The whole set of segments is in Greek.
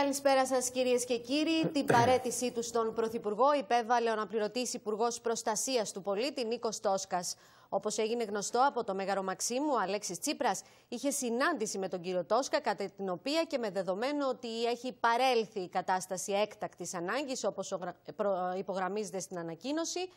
Καλησπέρα σας, κυρίες και κύριοι. Την παρέτησή του στον Πρωθυπουργό υπέβαλε ο αναπληρωτής Υπουργός Προστασίας του Πολίτη Νίκος Τόσκας. Όπως έγινε γνωστό από το Μέγαρο Μαξίμου, ο Αλέξης Τσίπρας είχε συνάντηση με τον κύριο Τόσκα, κατά την οποία και με δεδομένο ότι έχει παρέλθει η κατάσταση έκτακτης ανάγκης, όπως υπογραμμίζεται στην ανακοίνωση,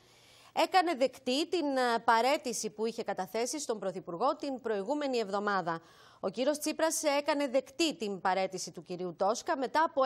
έκανε δεκτή την παρέτηση που είχε καταθέσει στον Πρωθυπουργό την προηγούμενη εβδομάδα. Ο κύριος Τσίπρας έκανε δεκτή την παρέτηση του κυρίου Τόσκα μετά από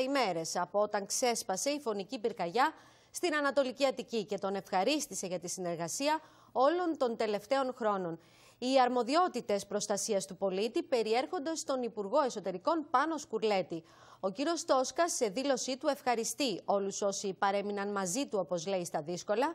11 ημέρες από όταν ξέσπασε η φωνική πυρκαγιά στην Ανατολική Αττική και τον ευχαρίστησε για τη συνεργασία όλων των τελευταίων χρόνων. Οι αρμοδιότητες προστασίας του πολίτη περιέρχονται στον Υπουργό Εσωτερικών Πάνος Σκουρλέτη. Ο κύριος Τόσκας σε δήλωσή του ευχαριστεί όλους όσοι παρέμειναν μαζί του όπως λέει στα δύσκολα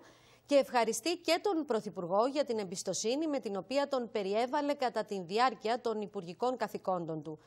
και ευχαριστεί και τον Πρωθυπουργό για την εμπιστοσύνη με την οποία τον περιέβαλε κατά τη διάρκεια των υπουργικών καθηκόντων του.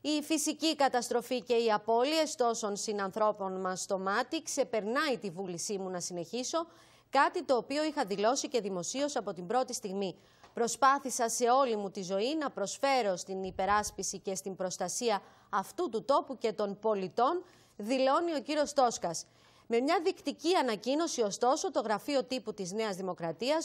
Η φυσική καταστροφή και οι απώλειες τόσων συνανθρώπων μας στο μάτι ξεπερνάει τη βούλησή μου να συνεχίσω, κάτι το οποίο είχα δηλώσει και δημοσίως από την πρώτη στιγμή. Προσπάθησα σε όλη μου τη ζωή να προσφέρω στην υπεράσπιση και στην προστασία αυτού του τόπου και των πολιτών, δηλώνει ο κύριος Τόσκας. Με μια δεικτική ανακοίνωση, ωστόσο, το γραφείο τύπου της Νέας Δημοκρατίας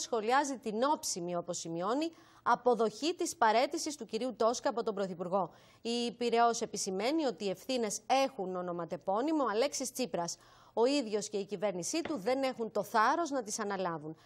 σχολιάζει την όψιμη, όπως σημειώνει, αποδοχή της παρέτησης του κυρίου Τόσκα από τον Πρωθυπουργό. Η Πυραιός επισημαίνει ότι οι ευθύνες έχουν ονοματεπώνυμο Αλέξης Τσίπρας. Ο ίδιος και η κυβέρνησή του δεν έχουν το θάρρος να τις αναλάβουν.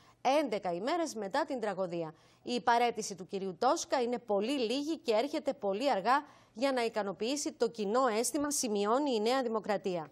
11 ημέρες μετά την τραγωδία. Η παρέτηση του κυρίου Τόσκα είναι πολύ λίγη και έρχεται πολύ αργά για να ικανοποιήσει το κοινό αίσθημα, σημειώνει η Νέα Δημοκρατία.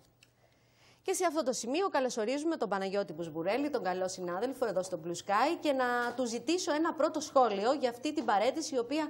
Και σε αυτό το σημείο καλωσορίζουμε τον Παναγιώτη Μπουσμπουρέλη, τον καλό συνάδελφο εδώ στο Blue Sky και να του ζητήσω ένα πρώτο σχόλιο για αυτή την παρέτηση η οποία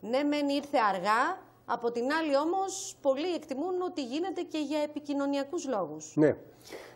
ναι μεν ήρθε αργά, από την άλλη όμως πολλοί εκτιμούν ότι γίνεται και για επικοινωνιακούς λόγους. Ναι.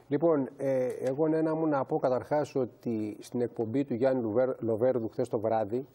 Λοιπόν, ε, εγώ ένα μου να πω καταρχάς ότι στην εκπομπή του Γιάννη Λοβέρδου χθες το βράδυ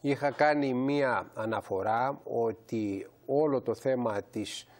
είχα κάνει μία αναφορά ότι όλο το θέμα της ε,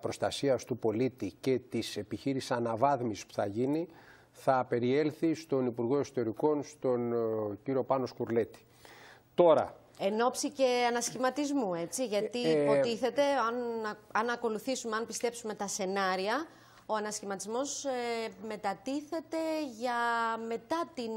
προστασίας του πολίτη και της επιχείρησης αναβάθμισης που θα γίνει θα περιέλθει στον Υπουργό Εσωτερικών, στον ε, κύριο Πάνος Σκουρλέτη. Τώρα, Εν ώψη και ανασχηματισμού, έτσι, γιατί ε, υποτίθεται, αν, αν ακολουθήσουμε, αν πιστέψουμε τα σενάρια, ο ανασχηματισμός μετατίθεται για μετά την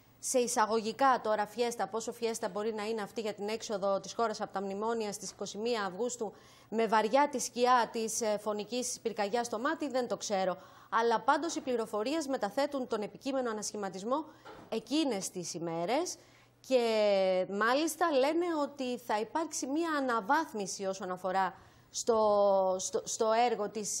σε εισαγωγικά τώρα φιέστα, πόσο φιέστα μπορεί να είναι αυτή για την έξοδο της χώρας από τα μνημόνια στις 21 Αυγούστου με βαριά τη σκιά της ε, φωνικής πυρκαγιάς στο μάτι, δεν το ξέρω. Αλλά πάντως οι πληροφορίες μεταθέτουν τον επικείμενο ανασχηματισμό εκείνες τις ημέρες και μάλιστα λένε ότι θα υπάρξει μία αναβάθμιση όσον αφορά στο, στο, στο έργο της,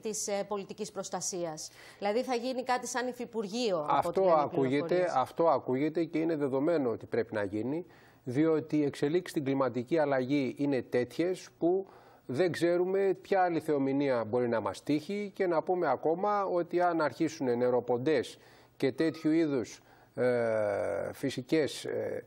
της ε, πολιτικής προστασίας. Δηλαδή θα γίνει κάτι σαν υφυπουργείο. Αυτό, από ακούγεται, αυτό ακούγεται και είναι δεδομένο ότι πρέπει να γίνει, διότι οι εξελίξεις στην κλιματική αλλαγή είναι τέτοιες που δεν ξέρουμε ποια άλλη θεομηνία μπορεί να μας τύχει και να πούμε ακόμα ότι αν αρχίσουν νεροποντές και τέτοιου είδους ε, φυσικές, ε,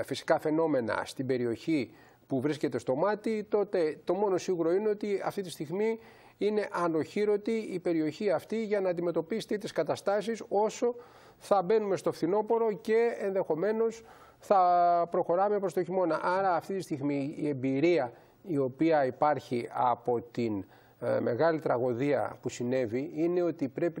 φυσικά φαινόμενα στην περιοχή που βρίσκεται στο μάτι, τότε το μόνο σίγουρο είναι ότι αυτή τη στιγμή είναι ανοχήρωτη η περιοχή αυτή για να αντιμετωπίσει τέτοιες καταστάσεις όσο θα μπαίνουμε στο φθινόπωρο και ενδεχομένως θα προχωράμε προς το χειμώνα. Άρα αυτή τη στιγμή η εμπειρία η οποία υπάρχει από την ε, μεγάλη τραγωδία που συνέβη είναι ότι πρέπει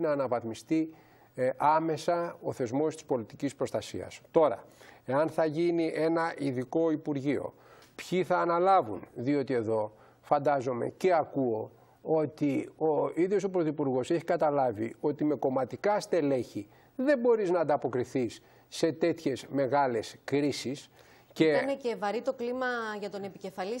να αναβαθμιστεί ε, άμεσα ο θεσμός της πολιτικής προστασίας. Τώρα, εάν θα γίνει ένα ειδικό Υπουργείο ποιοι θα αναλάβουν. Διότι εδώ φαντάζομαι και ακούω ότι ο ίδιος ο Πρωθυπουργός έχει καταλάβει ότι με κομματικά στελέχη δεν μπορείς να ανταποκριθείς σε τέτοιες μεγάλες κρίσεις. Και... Ήταν και βαρύ το κλίμα για τον επικεφαλή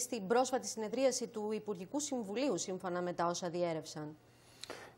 στην πρόσφατη συνεδρίαση του Υπουργικού Συμβουλίου, σύμφωνα με τα όσα διέρευσαν.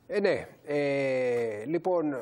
Ε, ναι. Ε, λοιπόν, ε,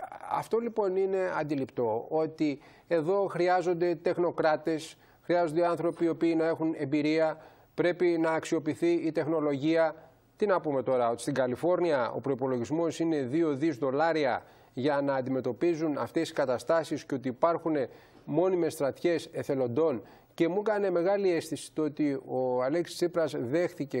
αυτό λοιπόν είναι αντιληπτό, ότι εδώ χρειάζονται τεχνοκράτες, Χρειάζονται άνθρωποι οι οποίοι να έχουν εμπειρία. Πρέπει να αξιοποιηθεί η τεχνολογία. Τι να πούμε τώρα, ότι στην Καλιφόρνια ο προπολογισμό είναι 2 δις δολάρια για να αντιμετωπίζουν αυτές τι καταστάσεις και ότι υπάρχουν μόνιμες στρατιές εθελοντών. Και μου έκανε μεγάλη αίσθηση το ότι ο Αλέξης Τσίπρας δέχθηκε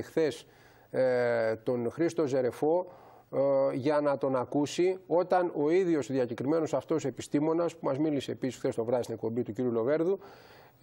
χθες ε, τον Χρήστο Ζερεφό ε, για να τον ακούσει όταν ο ίδιος ο διακεκριμένος αυτός επιστήμονας που μας μίλησε επίσης χθες το βράδυ στην εκπομπή του κ. Λοβέρδου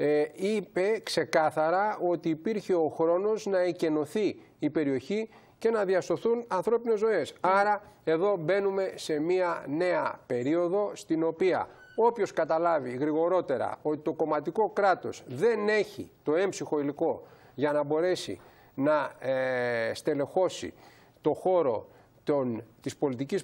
ε, είπε ξεκάθαρα ότι υπήρχε ο χρόνος να εκενωθεί η περιοχή και να διασωθούν ανθρώπινες ζωές. Άρα εδώ μπαίνουμε σε μια νέα περίοδο στην οποία όποιος καταλάβει γρηγορότερα ότι το κομματικό κράτος δεν έχει το έμψυχο υλικό για να μπορέσει να ε, στελεχώσει το χώρο των, της πολιτικής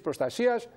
προστασίας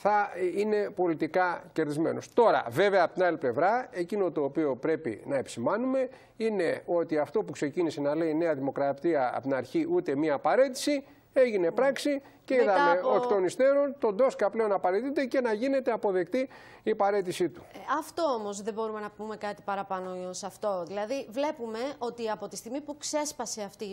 θα είναι πολιτικά κερδισμένος. Τώρα, βέβαια, από την άλλη πλευρά, εκείνο το οποίο πρέπει να επισημάνουμε είναι ότι αυτό που ξεκίνησε να λέει η Νέα Δημοκρατία από την αρχή ούτε μία παρέτηση, έγινε πράξη και Μετά είδαμε από... εκ των υστέρων τον Τόσκα πλέον απαραίτηται και να γίνεται αποδεκτή η παρέτησή του. Ε, αυτό όμως δεν μπορούμε να πούμε κάτι παραπάνω σε αυτό. Δηλαδή βλέπουμε ότι από τη στιγμή που ξέσπασε αυτή η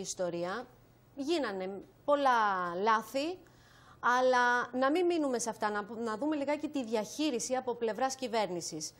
ιστορία γίνανε πολλά λάθη, αλλά να μην μείνουμε σε αυτά, να, να δούμε λιγάκι τη διαχείριση από πλευράς κυβέρνησης.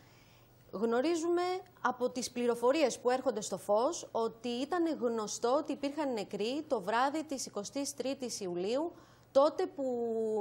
Γνωρίζουμε από τις πληροφορίες που έρχονται στο φως ότι ήταν γνωστό ότι υπήρχαν νεκροί το βράδυ της 23ης Ιουλίου τότε που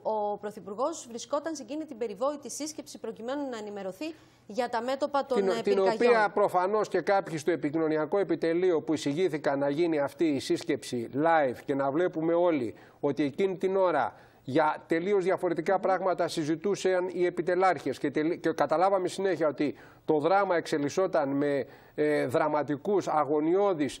ο Πρωθυπουργός βρισκόταν σε εκείνη την περιβόητη σύσκεψη προκειμένου να ενημερωθεί για τα μέτωπα των την, Την οποία προφανώς και κάποιοι στο επικοινωνιακό επιτελείο που εισηγήθηκαν να γίνει αυτή η σύσκεψη live και να βλέπουμε όλοι ότι εκείνη την ώρα για τελείως διαφορετικά πράγματα συζητούσαν οι επιτελάρχες και, και καταλάβαμε συνέχεια ότι το δράμα εξελισσόταν με ε, δραματικούς, αγωνιώδεις,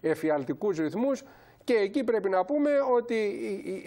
εφιαλτικούς ρυθμούς και εκεί πρέπει να πούμε ότι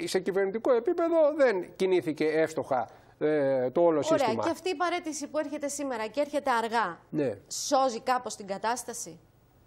σε κυβερνητικό επίπεδο δεν κινήθηκε εύστοχα ε, το όλο σύστημα. Ωραία, και αυτή η παρέτηση που έρχεται σήμερα και έρχεται αργά, ναι. σώζει κάπως την κατάσταση;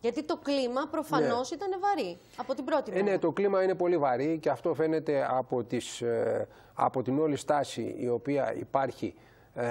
Γιατί το κλίμα προφανώς ναι. ήταν βαρύ από την πρώτη μέρα. Ε, ναι, το κλίμα είναι πολύ βαρύ και αυτό φαίνεται από, τις, ε, από την όλη στάση η οποία υπάρχει ε,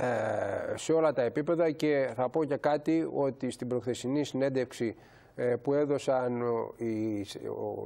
σε όλα τα επίπεδα και θα πω και κάτι ότι στην προχθεσινή συνέντευξη ε, που έδωσαν οι,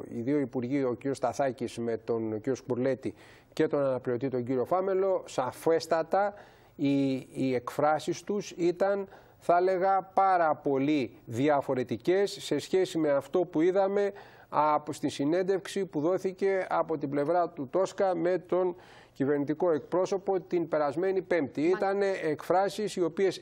οι δύο υπουργοί, ο κ. Σταθάκης με τον κ. Σκουρλέτη και τον αναπληρωτή τον κ. Φάμελο, σαφέστατα οι, οι εκφράσεις τους ήταν θα έλεγα πάρα πολύ διαφορετικές σε σχέση με αυτό που είδαμε από στη συνέντευξη που δόθηκε από την πλευρά του Τόσκα με τον κυβερνητικό εκπρόσωπο την περασμένη Πέμπτη. Ήταν εκφράσεις οι οποίες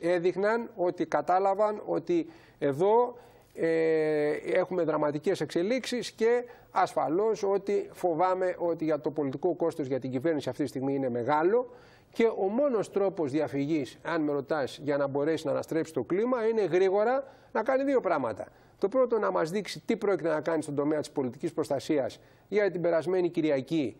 έδειχναν ότι κατάλαβαν ότι εδώ ε, έχουμε δραματικές εξελίξεις και ασφαλώς ότι φοβάμαι ότι για το πολιτικό κόστος για την κυβέρνηση αυτή τη στιγμή είναι μεγάλο και ο μόνος τρόπος διαφυγής, αν με ρωτάς, για να μπορέσει να αναστρέψει το κλίμα είναι γρήγορα να κάνει δύο πράγματα. Το πρώτο να μας δείξει τι πρόκειται να κάνει στον τομέα της πολιτικής προστασίας για την περασμένη Κυριακή.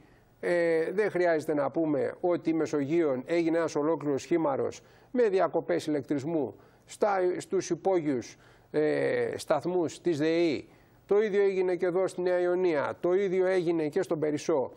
Ε, δεν χρειάζεται να πούμε ότι η Μεσογείων έγινε ένας ολόκληρος χήμαρος με διακοπές ηλεκτρισμού στα, στους υπόγειους ε, σταθμούς της ΔΕΗ. Το ίδιο έγινε και εδώ στη Νέα Ιωνία. Το ίδιο έγινε και στον Περισσό.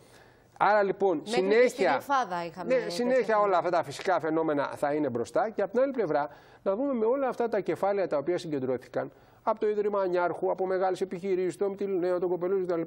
Άρα λοιπόν Μέχρι συνέχεια, είχαμε ναι, συνέχεια όλα αυτά τα φυσικά φαινόμενα θα είναι μπροστά και από την άλλη πλευρά να δούμε με όλα αυτά τα κεφάλαια τα οποία συγκεντρώθηκαν από το Ίδρυμα Ανιάρχου, από μεγάλες επιχειρήσεις, το Μτιλνέο, τον Κοπελούζη κτλ.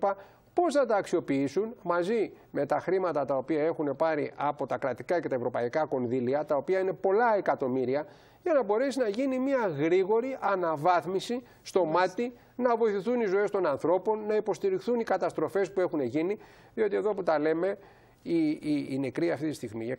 Πώς θα τα αξιοποιήσουν μαζί με τα χρήματα τα οποία έχουν πάρει από τα κρατικά και τα ευρωπαϊκά κονδύλια, τα οποία είναι πολλά εκατομμύρια, για να μπορέσει να γίνει μια γρήγορη αναβάθμιση στο μάτι, να βοηθηθούν οι ζωές των ανθρώπων, να υποστηριχθούν οι καταστροφές που έχουν γίνει, διότι εδώ που τα λέμε, οι, οι, οι νεκροί αυτή τη στιγμή,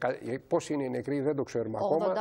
πώς είναι οι νεκροί δεν το ξέρουμε 88 ακόμα.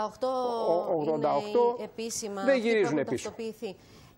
88 επίσημα δεν γυρίζουν πίσω.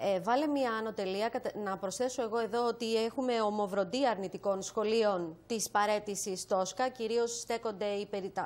Ε, βάλε μια άνω τελεία. Να προσθέσω εγώ εδώ ότι έχουμε ομοβροντή αρνητικών σχολείων της παρέτησης Τόσκα. Κυρίως στέκονται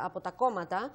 από τα κόμματα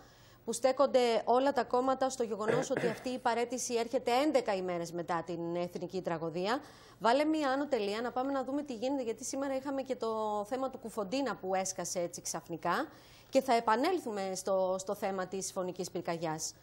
που στέκονται όλα τα κόμματα στο γεγονός ότι αυτή η παρέτηση έρχεται 11 ημέρες μετά την εθνική τραγωδία. Βάλε μία άνω τελεία να πάμε να δούμε τι γίνεται, γιατί σήμερα είχαμε και το θέμα του Κουφοντίνα που έσκασε έτσι ξαφνικά και θα επανέλθουμε στο, στο θέμα της φωνικής πυρκαγιάς.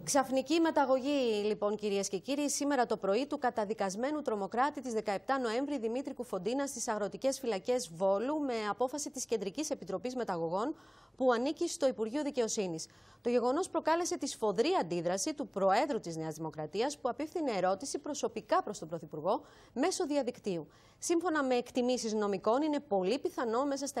Ξαφνική μεταγωγή, λοιπόν, κυρίες και κύριοι, σήμερα το πρωί του καταδικασμένου τρομοκράτη της 17 Νοέμβρη Δημήτρη Κουφοντίνα στις αγροτικές φυλακές Βόλου με απόφαση της Κεντρικής Επιτροπής Μεταγωγών που ανήκει στο Υπουργείο Δικαιοσύνης. Το γεγονός προκάλεσε τη σφοδρή αντίδραση του Προέδρου της Νέας Δημοκρατίας που απίφθινε ερώτηση προσωπικά προς τον Πρωθυπουργό μέσω διαδικτύου. Σύμφωνα με εκτιμήσεις νομικών, είναι πολύ πιθανό μέσα στα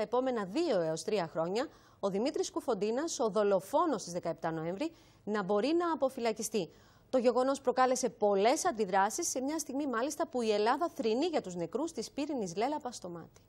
επόμενα δύο έως τρία χρόνια ο Δημήτρης Κουφοντίνας, ο δολοφόνος της 17 Νοέμβρη, να μπορεί να αποφυλακιστεί. Το γεγονός προκάλεσε πολλές αντιδράσεις σε μια στιγμή μάλιστα που η Ελλάδα θρυνεί για τους νεκρούς της πύρινης Λέλαπας στο μάτι.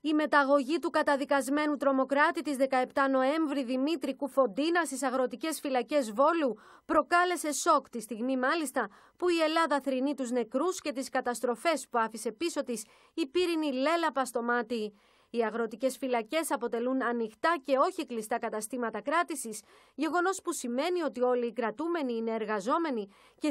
Η μεταγωγή του καταδικασμένου τρομοκράτη της 17 Νοέμβρη Δημήτρη Κουφοντίνα στις αγροτικές φυλακές Βόλου προκάλεσε σοκ τη στιγμή μάλιστα που η Ελλάδα θρυνεί τους νεκρούς και τις καταστροφές που άφησε πίσω της η πύρινη λέλαπα στο μάτι. Οι αγροτικές φυλακές αποτελούν ανοιχτά και όχι κλειστά καταστήματα κράτησης, γεγονός που σημαίνει ότι όλοι οι κρατούμενοι είναι εργαζόμενοι και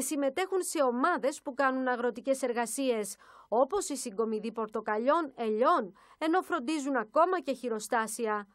συμμετέχουν σε ομάδες που κάνουν αγροτικές εργασίες, όπως η συγκομιδή πορτοκαλιών, ελιών, ενώ φροντίζουν ακόμα και χειροστάσια.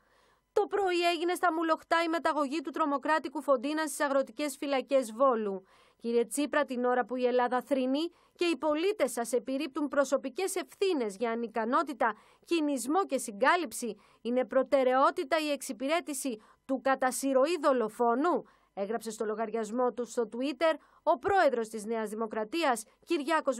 Το πρωί έγινε στα Μουλοχτά η μεταγωγή του τρομοκράτικου Φοντίνα στις αγροτικές φυλακές Βόλου. Κύριε Τσίπρα, την ώρα που η Ελλάδα θρυνεί και οι πολίτες σας επιρρύπτουν προσωπικές ευθύνες για ανικανότητα, κινησμό και συγκάλυψη, είναι προτεραιότητα η εξυπηρέτηση του κατασυρωή δολοφόνου, έγραψε στο λογαριασμό του στο Twitter ο πρόεδρος της Νέας Δημοκρατίας, Κυριάκος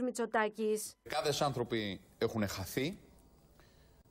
Μητσοτάκης. Εκάδες άνθρωποι έχουν χαθεί,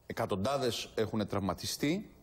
εκατοντάδες έχουν τραυματιστεί,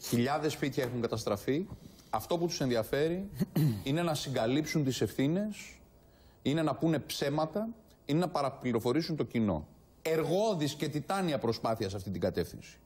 χιλιάδες σπίτια έχουν καταστραφεί. Αυτό που τους ενδιαφέρει είναι να συγκαλύψουν τις ευθύνες, είναι να πούνε ψέματα, είναι να παραπληροφορήσουν το κοινό. Εργόδης και τιτάνια προσπάθεια σε αυτή την κατεύθυνση.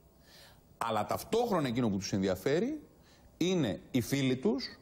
Αλλά ταυτόχρονα εκείνο που τους ενδιαφέρει είναι οι φίλοι τους,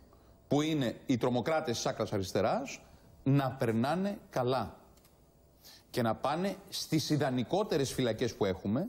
που είναι οι τρομοκράτες της άκρας αριστεράς, να περνάνε καλά. Και να πάνε στις ιδανικότερες φυλακές που έχουμε,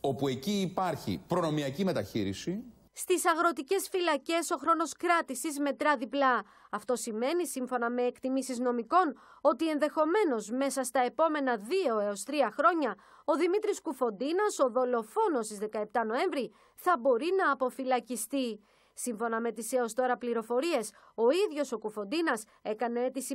όπου εκεί υπάρχει προνομιακή μεταχείριση. Στις αγροτικές φυλακές ο χρόνος κράτησης μετρά διπλά. Αυτό σημαίνει, σύμφωνα με εκτιμήσεις νομικών, ότι ενδεχομένως μέσα στα επόμενα δύο έως τρία χρόνια ο Δημήτρης Κουφοντίνας, ο δολοφόνος τη 17 Νοέμβρη, θα μπορεί να αποφυλακιστεί. Σύμφωνα με τις έως τώρα πληροφορίες, ο ίδιος ο Κουφοντίνας έκανε αίτηση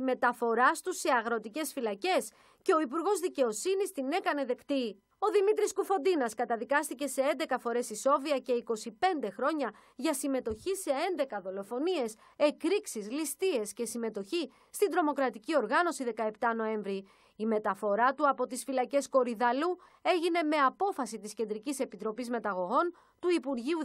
μεταφοράς του σε αγροτικές φυλακές και ο Υπουργός Δικαιοσύνης την έκανε δεκτή. Ο Δημήτρης Κουφοντίνας καταδικάστηκε σε 11 φορές ισόβια και 25 χρόνια για συμμετοχή σε 11 δολοφονίες, εκρήξεις, ληστείες και συμμετοχή στην τρομοκρατική οργάνωση 17 Νοέμβρη. Η μεταφορά του από τις φυλακές Κορυδαλού έγινε με απόφαση της Κεντρικής Επιτροπής Μεταγωγών του Υπουργείου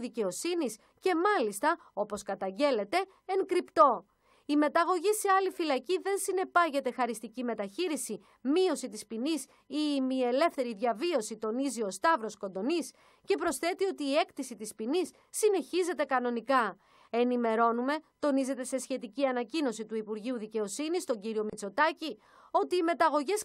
Δικαιοσύνης και μάλιστα, όπως καταγγέλλεται, εν κρυπτό. Η μεταγωγή σε άλλη φυλακή δεν συνεπάγεται χαριστική μεταχείριση, μείωση της ποινής ή η μη ελεύθερη διαβίωση, τονίζει ο Σταύρος Κοντονής και προσθέτει ότι η έκτηση της ποινής συνεχίζεται κανονικά. Ενημερώνουμε, τονίζεται σε σχετική ανακοίνωση του Υπουργείου Δικαιοσύνης, τον κύριο Μητσοτάκη, ότι οι μεταγωγές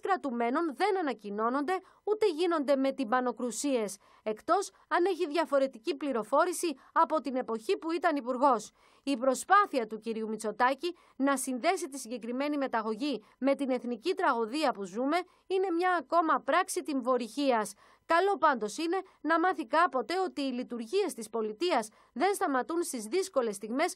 κρατουμένων δεν ανακοινώνονται ούτε γίνονται με τυμπανοκρουσίες, εκτός αν έχει διαφορετική πληροφόρηση από την εποχή που ήταν υπουργός. Η προσπάθεια του κυρίου Μητσοτάκη να συνδέσει τη συγκεκριμένη μεταγωγή με την εθνική τραγωδία που ζούμε είναι μια ακόμα πράξη τυμβορυχίας. Καλό πάντως είναι να μάθει κάποτε ότι οι λειτουργίες της πολιτείας δεν σταματούν στις δύσκολες στιγμές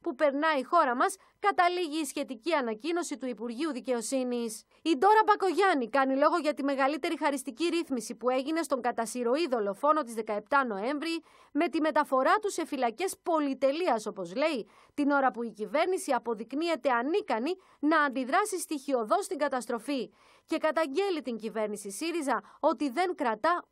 που περνάει η χώρα μας, καταλήγει η σχετική ανακοίνωση του Υπουργείου Δικαιοσύνης. Η Ντόρα Μπακογιάννη κάνει λόγο για τη μεγαλύτερη χαριστική ρύθμιση που έγινε στον κατασυρωή δολοφόνο της 17 Νοέμβρη με τη μεταφορά του σε φυλακές πολυτελείας όπως λέει, την ώρα που η κυβέρνηση αποδεικνύεται ανίκανη να αντιδράσει στοιχειοδός στην καταστροφή και καταγγέλει την κυβέρνηση ΣΥΡΙΖΑ ότι δεν κρατά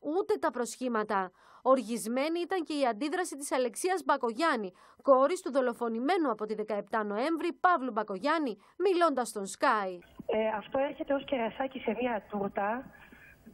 ούτε τα προσχήματα. Οργισμένη ήταν και η αντίδραση της Αλεξίας Μπακογιάννη, κόρης του δολοφονημένου από τη 17 Νοέμβρη Παύλου Μπακογιάννη, μιλώντας στον Sky. Ε, αυτό έρχεται ως κερασάκι σε μια τούρτα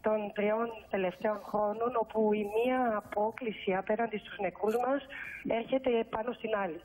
των τριών τελευταίων χρόνων, όπου η μία απόκληση απέναντι στους νεκρούς μας έρχεται πάνω στην άλλη.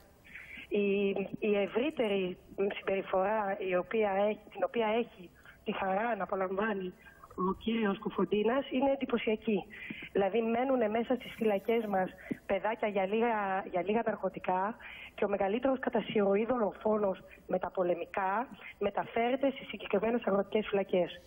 Η, η ευρύτερη συμπεριφορά η οποία έχει, την οποία έχει τη χαρά να απολαμβάνει ο κύριος Κουφοντίνας είναι εντυπωσιακή. Δηλαδή μένουν μέσα στις φυλακές μας παιδάκια για λίγα, για λίγα ναρκωτικά και ο μεγαλύτερος κατασυρωή δολοφόνος με τα πολεμικά μεταφέρεται στις συγκεκριμένες αγροτικές φυλακές.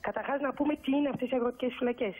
Καταρχάς, να πούμε τι είναι αυτές οι αγροτικές φυλακές.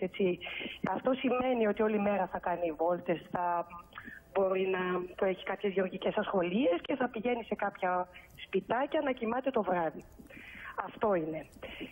Αυτό σημαίνει ότι όλη μέρα θα κάνει βόλτες, θα μπορεί να το έχει κάποιες γεωργικές ασχολίες και θα πηγαίνει σε κάποια σπιτάκια να κοιμάται το βράδυ. Αυτό είναι.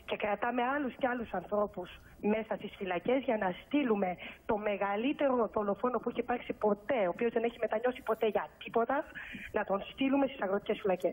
Και κρατάμε άλλους και άλλους ανθρώπους μέσα στις φυλακές για να στείλουμε το μεγαλύτερο δολοφόνο που έχει υπάρξει ποτέ, ο οποίος δεν έχει μετανιώσει ποτέ για τίποτα, να τον στείλουμε στις αγροτικές φυλακές.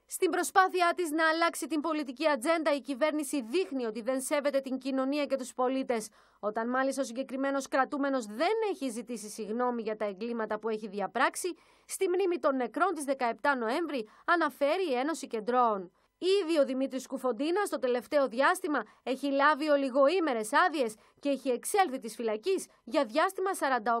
Στην προσπάθειά της να αλλάξει την πολιτική ατζέντα, η κυβέρνηση δείχνει ότι δεν σέβεται την κοινωνία και τους πολίτες. Όταν μάλιστα ο συγκεκριμένος κρατούμενος δεν έχει ζητήσει συγγνώμη για τα εγκλήματα που έχει διαπράξει, στη μνήμη των νεκρών της 17 Νοέμβρη αναφέρει η Ένωση Κεντρών. Ήδη ο Δημήτρης Κουφοντίνας στο τελευταίο διάστημα έχει λάβει ολιγοήμερες άδειες και έχει εξέλθει της φυλακής για διάστημα 48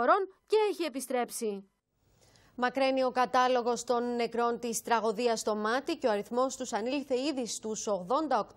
ώρων και έχει επιστρέψει. Μακραίνει ο κατάλογος των νεκρών της τραγωδίας στο Μάτι και ο αριθμός τους ανήλθε ήδη στους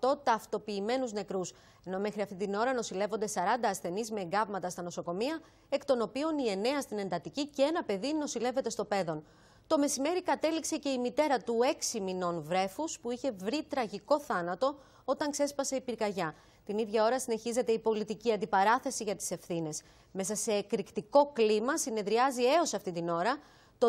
88 ταυτοποιημένους νεκρούς. Ενώ μέχρι αυτή την ώρα νοσηλεύονται 40 ασθενείς με εγκάβματα στα νοσοκομεία, εκ των οποίων οι 9 στην εντατική και ένα παιδί νοσηλεύεται στο Πέδον. Το μεσημέρι κατέληξε και η μητέρα του 6 μηνών βρέφους που είχε βρει τραγικό θάνατο όταν ξέσπασε η πυρκαγιά. Την ίδια ώρα συνεχίζεται η πολιτική αντιπαράθεση για τις ευθύνες. Μέσα σε εκρηκτικό κλίμα συνεδριάζει έως αυτή την ώρα το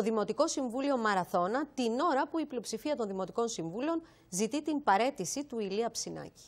Δημοτικό Συμβούλιο Μαραθώνα, την ώρα που η πλειοψηφία των Δημοτικών Συμβούλων ζητεί την παρέτηση του Ηλία Ψινάκη.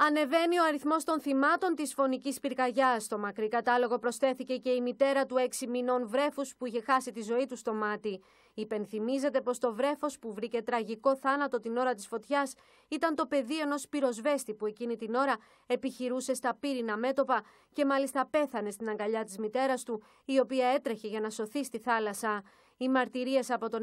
Ανεβαίνει ο αριθμός των θυμάτων της φωνικής πυρκαγιάς. Στο μακρύ κατάλογο προσθέθηκε και η μητέρα του 6 μηνών βρέφους που είχε χάσει τη ζωή του στο μάτι. Υπενθυμίζεται πως το βρέφος που βρήκε τραγικό θάνατο την ώρα της φωτιάς ήταν το παιδί ενός πυροσβέστη που εκείνη την ώρα επιχειρούσε στα πύρινα μέτωπα και μάλιστα πέθανε στην αγκαλιά της μητέρας του, η οποία έτρεχε για να σωθεί στη θάλασσα. Οι μαρτυρίες από τον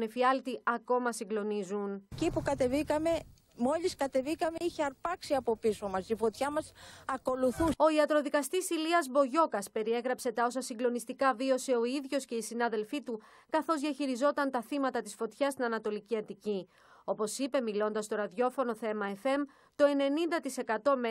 εφιάλτη ακόμα συγκλονίζουν. Εκεί που κατεβήκαμε Μόλις κατεβήκαμε είχε αρπάξει από πίσω μας, η φωτιά μας ακολουθούσε. Ο ιατροδικαστής Ηλίας Μπογιώκας περιέγραψε τα όσα συγκλονιστικά βίωσε ο ίδιος και οι συνάδελφοί του καθώς διαχειριζόταν τα θύματα της φωτιάς στην Ανατολική Αττική. Όπως είπε μιλώντας στο ραδιόφωνο θέμα FM, το 90% με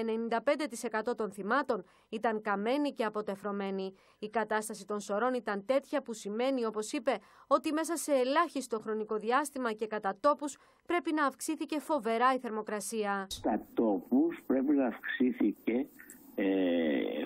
95% των θυμάτων ήταν καμένοι και αποτεφρωμένοι. Η κατάσταση των σωρών ήταν τέτοια που σημαίνει, όπως είπε, ότι μέσα σε ελάχιστο χρονικό διάστημα και κατά τόπους πρέπει να αυξήθηκε φοβερά η θερμοκρασία. Στα τόπους πρέπει να αυξήθηκε ε,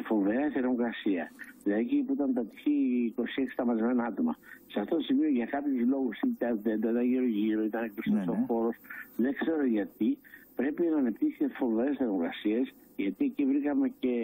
φοβερά η θερμοκρασία. Δηλαδή εκεί που ήταν τα τυχή 26 τα μαζεμένα άτομα. Σε αυτό το σημείο για κάποιους λόγους ήταν ήταν γύρω-γύρω, ήταν εκτός ναι, ναι. χώρος, δεν ξέρω γιατί, πρέπει να ανεπτύχει φοβερές θερμοκρασίες, γιατί εκεί βρήκαμε και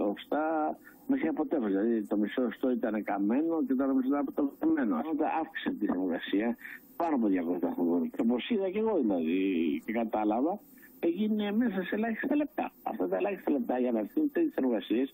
οφστά μέχρι αποτέλεσμα. Δηλαδή το μισό οστό ήταν καμένο και το άλλο μισό ήταν αποτελεσμένο. Αυτό αύξησε τη θερμοκρασία πάνω από 200 βαθμού. Και όπως είδα και εγώ δηλαδή και κατάλαβα, έγινε μέσα σε ελάχιστα λεπτά. Αυτά τα ελάχιστα λεπτά για να έρθουν τέτοιε θερμοκρασίε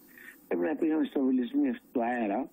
πρέπει να πήγαν στο βιλισμό του αέρα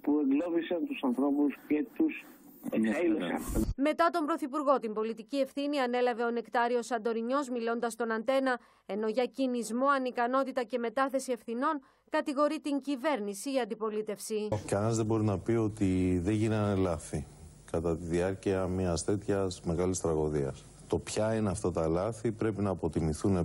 που εγκλώβησαν τους ανθρώπους και τους εξαήλωσαν. Μετά τον Πρωθυπουργό, την πολιτική ευθύνη ανέλαβε ο Νεκτάριος Αντορινιό, μιλώντας στον Αντένα, ενώ για κινησμό, ανικανότητα και μετάθεση ευθυνών κατηγορεί την κυβέρνηση η αντιπολίτευση. Κανένας δεν μπορεί να πει ότι δεν γίνανε λάθη κατά τη διάρκεια μιας τέτοιας μεγάλης τραγωδίας. Το ποια είναι αυτά τα λάθη πρέπει να αποτιμηθούν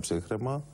ψύχρεμα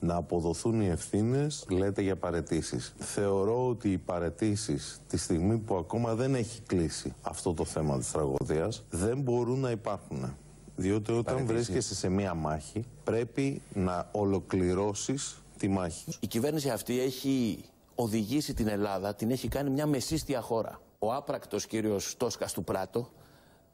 να αποδοθούν οι ευθύνες, λέτε για παρετήσεις. Θεωρώ ότι οι παρετήσεις, τη στιγμή που ακόμα δεν έχει κλείσει αυτό το θέμα της τραγωδίας, δεν μπορούν να υπάρχουν. Διότι όταν βρίσκεσαι σε μία μάχη, πρέπει να ολοκληρώσεις τη μάχη. Η κυβέρνηση αυτή έχει οδηγήσει την Ελλάδα, την έχει κάνει μια μεσίστια χώρα. Ο άπρακτος κύριος Τόσκας του Πράτο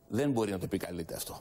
δεν μπορεί να το πει καλύτερα αυτό.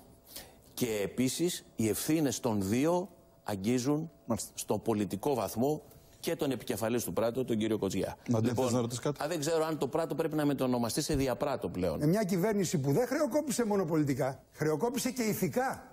Και επίσης οι ευθύνες των δύο αγγίζουν στο πολιτικό βαθμό και τον επικεφαλής του Πράτο, τον κύριο Κοτζιά. Μα λοιπόν, να κάτι; Α, δεν ξέρω αν το Πράτο πρέπει να μετονομαστεί σε διαπράτο πλέον. Με μια κυβέρνηση που δεν χρεοκόπησε μόνο πολιτικά, χρεοκόπησε και ηθικά.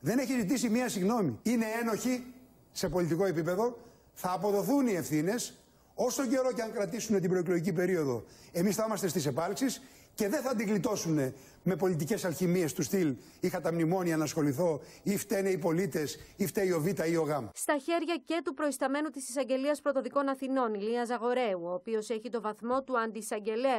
Δεν έχει ζητήσει μία συγγνώμη. Είναι ένοχοι σε πολιτικό επίπεδο. Θα αποδοθούν οι ευθύνες όσο καιρό και αν κρατήσουν την προεκλογική περίοδο. Εμείς θα είμαστε στις επάλξεις και δεν θα την γλιτώσουν με πολιτικές αλχημίες του στυλ. Είχα τα μνημόνια να ασχοληθώ, ή φταίνε οι πολίτες, ή φταίει ο Β ή ο Γ. Στα χέρια και του προϊσταμένου της Εισαγγελίας Πρωτοδικών Αθηνών, Ηλία Ζαγορέου, ο οποίος έχει το βαθμό του αντισαγγελέα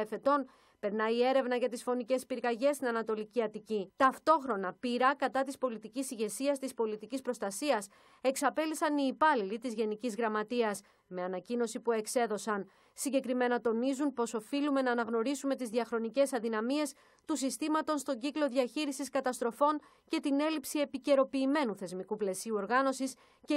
εφετών, Περνάει η έρευνα για τις φωνικές πυρκαγιές στην Ανατολική Αττική. Ταυτόχρονα, πειρά κατά της πολιτικής ηγεσίας της πολιτικής προστασίας εξαπέλυσαν οι υπάλληλοι της Γενικής Γραμματείας με ανακοίνωση που εξέδωσαν. Συγκεκριμένα τονίζουν πως οφείλουμε να αναγνωρίσουμε τις διαχρονικές αδυναμίες του συστήματος στον κύκλο διαχείρισης καταστροφών και την έλλειψη επικαιροποιημένου θεσμικού πλαισίου οργάνωσης και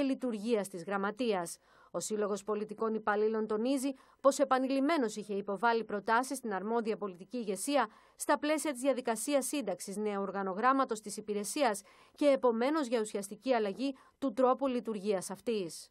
λειτουργίας της Γραμματείας. Ο Σύλλογος Πολιτικών Υπαλλήλων τονίζει πως επανειλημμένως είχε υποβάλει προτάσεις στην αρμόδια πολιτική ηγεσία στα πλαίσια της διαδικασίας σύνταξης νέου οργανογράμματος της υπηρεσίας και επομένως για ουσιαστική αλλαγή του τρόπου λειτουργίας αυτής.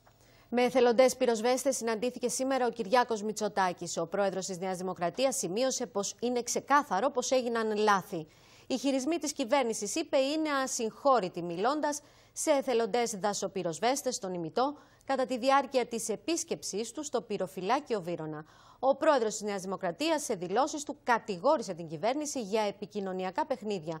Με εθελοντές πυροσβέστες συναντήθηκε σήμερα ο Κυριάκος Μητσοτάκης. Ο πρόεδρος της Νέας Δημοκρατίας σημείωσε πως είναι ξεκάθαρο πως έγιναν λάθη. Οι χειρισμοί της κυβέρνησης, είπε, είναι ασυγχώρητοι, μιλώντας σε εθελοντές δασοπυροσβέστες στον ημιτό, κατά τη διάρκεια της επίσκεψής του στο πυροφυλάκιο Βύρονα. Ο πρόεδρος της Νέας Δημοκρατίας, σε δηλώσεις του, κατηγόρησε την κυβέρνηση για επικοινωνιακά παιχνίδια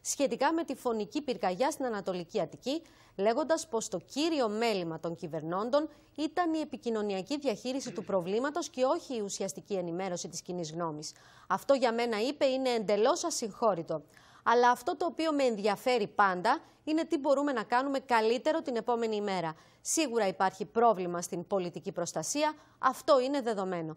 σχετικά με τη φωνική πυρκαγιά στην Ανατολική Αττική, λέγοντας πως το κύριο μέλημα των κυβερνώντων ήταν η επικοινωνιακή διαχείριση του προβλήματος και όχι η ουσιαστική ενημέρωση της κοινή γνώμης. Αυτό για μένα, είπε, είναι εντελώς ασυγχώρητο. Αλλά αυτό το οποίο με ενδιαφέρει πάντα είναι τι μπορούμε να κάνουμε καλύτερο την επόμενη ημέρα. Σίγουρα υπάρχει πρόβλημα στην πολιτική προστασία, αυτό είναι δεδομένο.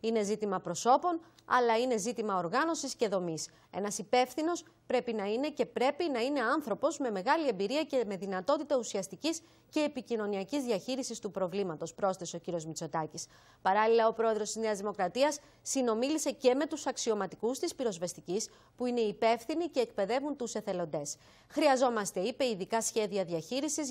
Είναι ζήτημα προσώπων, αλλά είναι ζήτημα οργάνωσης και δομής. Ένας υπεύθυνος πρέπει να είναι και πρέπει να είναι άνθρωπος με μεγάλη εμπειρία και με δυνατότητα ουσιαστικής και επικοινωνιακής διαχείρισης του προβλήματος, πρόσθεσε ο κ. Μητσοτάκης. Παράλληλα, ο πρόεδρος της Νέας Δημοκρατίας συνομίλησε και με τους αξιωματικούς της πυροσβεστικής, που είναι υπεύθυνοι και εκπαιδεύουν τους εθελοντές. Χρειαζόμαστε, είπε, ειδικά σχέδια διαχείρισης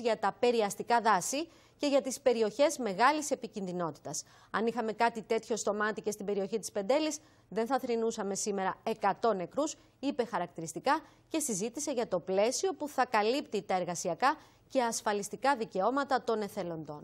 για τα περιαστικά δάση και για τις περιοχές μεγάλης επικινδυνότητας. Αν είχαμε κάτι τέτοιο στο μάτι και στην περιοχή της Πεντέλης, δεν θα θρυνούσαμε σήμερα 100 νεκρούς, είπε χαρακτηριστικά και συζήτησε για το πλαίσιο που θα καλύπτει τα εργασιακά και ασφαλιστικά δικαιώματα των εθελοντών.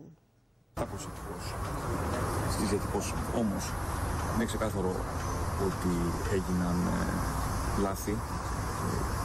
Κάπως ευτυχώς στις διατυπώσεις. Όμως, είναι ξεκάθαρο ότι έγιναν ε, λάθη.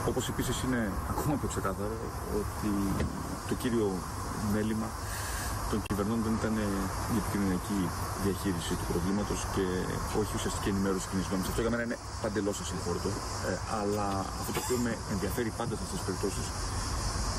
Ε, όπως επίσης είναι ακόμα πιο ξεκάθαρο ότι το κύριο μέλημα των κυβερνώντων ήταν η επικοινωνιακή διαχείριση του προβλήματος και όχι ουσιαστική ενημέρωση κοινής γνώμης. Αυτό για μένα είναι παντελώς ασυμφόρητο. Ε, αλλά αυτό το οποίο με ενδιαφέρει πάντα σε αυτές τις περιπτώσεις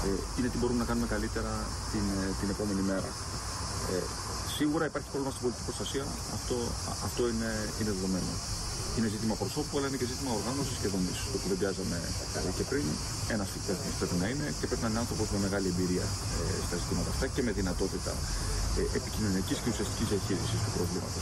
ε, είναι τι μπορούμε να κάνουμε καλύτερα την, ε, την επόμενη μέρα. Ε, σίγουρα υπάρχει πρόβλημα στην πολιτική προστασία. Αυτό, αυτό είναι, είναι δεδομένο είναι ζήτημα προσώπου, αλλά είναι και ζήτημα οργάνωσης και δομής. Το που δεν πιάζαμε και πριν, ένας υπεύθυνο πρέπει να είναι και πρέπει να είναι άνθρωπος με μεγάλη εμπειρία ε, στα ζητήματα αυτά και με δυνατότητα ε, επικοινωνιακής και ουσιαστικής διαχείρισης του προβλήματος.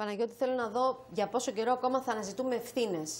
Παναγιώτη, θέλω να δω για πόσο καιρό ακόμα θα αναζητούμε ευθύνες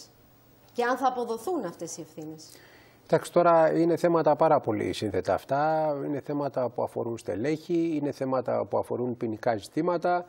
και αν θα αποδοθούν αυτές οι ευθύνες. Εντάξει, τώρα είναι θέματα πάρα πολύ σύνθετα αυτά. Είναι θέματα που αφορούν στελέχη, είναι θέματα που αφορούν ποινικά ζητήματα.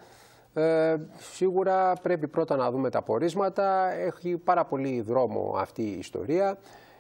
Ε, σίγουρα πρέπει πρώτα να δούμε τα πορίσματα. Έχει πάρα πολύ δρόμο αυτή η ιστορία.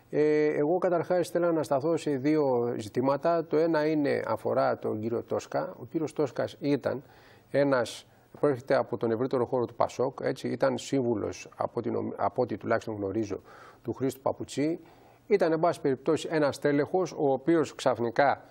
Ε, εγώ καταρχάς θέλω να σταθώ σε δύο ζητήματα. Το ένα είναι αφορά τον κύριο Τόσκα. Ο κύριος Τόσκας ήταν ένας, προέρχεται από τον ευρύτερο χώρο του Πασόκ, έτσι, ήταν σύμβουλος, από, την, από ό,τι τουλάχιστον γνωρίζω, του Χρήστου Παπουτσί. Ήταν, εν πάση περιπτώσει, ένας τέλεχος, ο οποίος ξαφνικά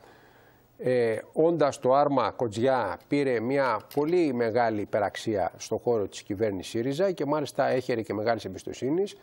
ε, όντας το άρμα Κοτζιά πήρε μια πολύ μεγάλη υπεραξία στον χώρο της κυβέρνησης ΣΥΡΙΖΑ και μάλιστα έχερε και μεγάλης εμπιστοσύνης.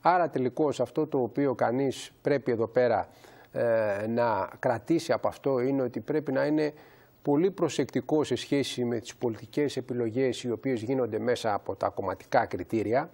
Άρα τελικώς αυτό το οποίο κανείς πρέπει εδώ πέρα ε, να κρατήσει από αυτό είναι ότι πρέπει να είναι πολύ προσεκτικό σε σχέση με τις πολιτικές επιλογές οι οποίες γίνονται μέσα από τα κομματικά κριτήρια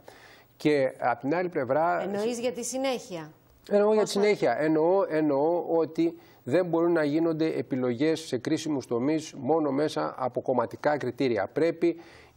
και από την άλλη πλευρά... Εννοείς για τη συνέχεια. Εννοώ για τη συνέχεια. Εννοώ, εννοώ ότι δεν μπορούν να γίνονται επιλογές σε κρίσιμους τομείς μόνο μέσα από κομματικά κριτήρια. Πρέπει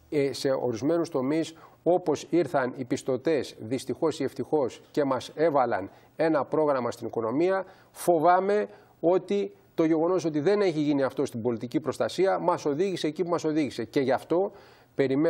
ε, σε ορισμένους τομείς όπως ήρθαν οι πιστωτές δυστυχώς ή ευτυχώς και μας έβαλαν ένα πρόγραμμα στην οικονομία, φοβάμαι ότι το γεγονός ότι δεν έχει γίνει αυτό στην πολιτική προστασία μας οδήγησε εκεί που μας οδήγησε. Και γι' αυτό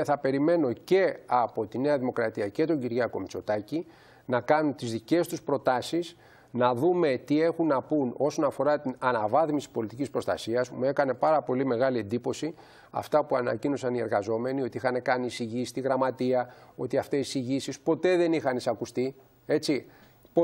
θα περιμένω και από τη Νέα Δημοκρατία και τον Κυριάκο Μητσοτάκη να κάνουν τις δικές τους προτάσεις να δούμε τι έχουν να πούν όσον αφορά την αναβάθμιση πολιτικής προστασίας. Μου έκανε πάρα πολύ μεγάλη εντύπωση αυτά που ανακοίνωσαν οι εργαζόμενοι, ότι είχαν κάνει εισηγήσεις στη γραμματεία, ότι αυτές οι εισηγήσεις ποτέ δεν είχαν εισακουστεί. Έτσι.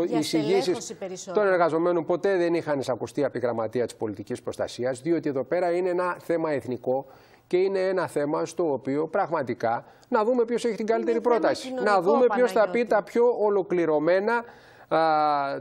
Οι εισηγήσεις των εργαζομένων ποτέ δεν είχαν εισακουστεί από τη γραμματεία της πολιτικής προστασίας, διότι εδώ πέρα είναι ένα θέμα εθνικό και είναι ένα θέμα στο οποίο πραγματικά να δούμε ποιος έχει την καλύτερη πρόταση. Να δούμε ποιος θα πει τα πιο ολοκληρωμένα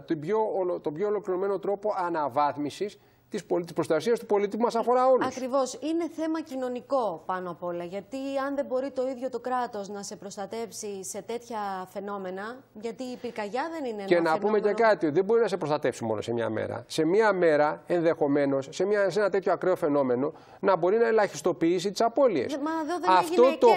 τον πιο, τον πιο ολοκληρωμένο τρόπο αναβάθμισης της προστασίας του πολίτη που μας αφορά όλους. Ακριβώς. Είναι θέμα κοινωνικό πάνω απ' όλα. Γιατί αν δεν μπορεί το ίδιο το κράτος να σε προστατεύσει σε τέτοια φαινόμενα, γιατί η πυρκαγιά δεν είναι Και ένα να πούμε και κάτι, δεν μπορεί να σε προστατεύσει μόνο σε μια μέρα. Σε μια μέρα, ενδεχομένως, σε, μια, σε ένα τέτοιο ακραίο φαινόμενο, να μπορεί να ελαχιστοποιήσει τις απώλειες. Μα δεν Αυτό έγινε το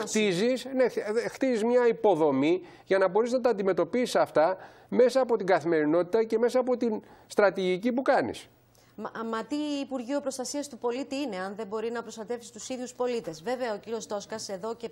χτίζεις, ναι, χτίζεις μια υποδομή για να μπορείς να τα αντιμετωπίσεις αυτά μέσα από την καθημερινότητα και μέσα από την στρατηγική που κάνεις. Μα, μα τι Υπουργείο Προστασίας του Πολίτη είναι, αν δεν μπορεί να προστατεύσει τους ίδιους πολίτες. Βέβαια, ο κύριος Τόσκας εδώ και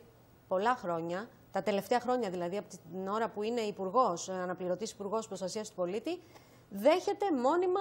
πολλά χρόνια, τα τελευταία χρόνια δηλαδή, από την ώρα που είναι υπουργός, αναπληρωτής Υπουργός Προστασίας του Πολίτη, δέχεται μόνιμα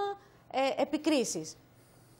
ε, επικρίσεις.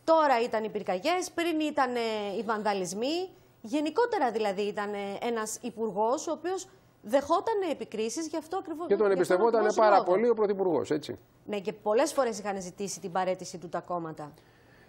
Τώρα ήταν οι πυρκαγιές, πριν ήταν ε, οι βανδαλισμοί. Γενικότερα δηλαδή ήταν ένας υπουργός ο οποίος δεχόταν επικρίσεις γι' αυτό ακριβώ. Και τον εμπιστευόταν πάρα πολύ ο Πρωθυπουργός, έτσι. Ναι, και πολλές φορές είχαν ζητήσει την παρέτηση του τα κόμματα.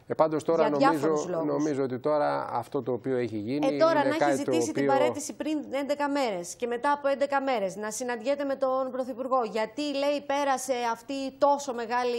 Ε, πάντως τώρα νομίζω, νομίζω ότι τώρα αυτό το οποίο έχει γίνει. Ε, τώρα είναι να έχει ζητήσει οποίο... την παρέτηση πριν 11 μέρες και μετά από 11 μέρες να συναντιέται με τον Πρωθυπουργό. Γιατί λέει πέρασε αυτή τόσο μεγάλη.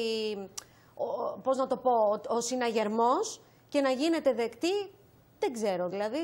Πώς να το πω, ο, ο συναγερμός και να γίνεται δεκτή. Δεν ξέρω, δηλαδή.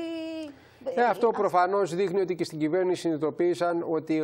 Ε, αυτό προφανώς δείχνει ότι και στην κυβέρνηση συνειδητοποίησαν ότι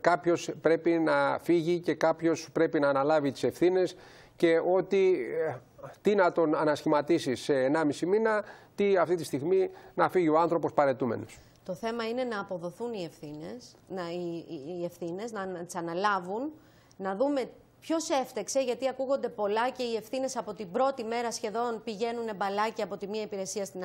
κάποιος πρέπει να φύγει και κάποιος πρέπει να αναλάβει τις ευθύνες και ότι ε, τι να τον ανασχηματίσει σε 1,5 μήνα, τι αυτή τη στιγμή να φύγει ο άνθρωπος παρετούμενος. Το θέμα είναι να αποδοθούν οι ευθύνες, να, οι, οι ευθύνες, να τις αναλάβουν, να δούμε ποιος έφτεξε, γιατί ακούγονται πολλά και οι ευθύνες από την πρώτη μέρα σχεδόν πηγαίνουν μπαλάκι από τη μία υπηρεσία στην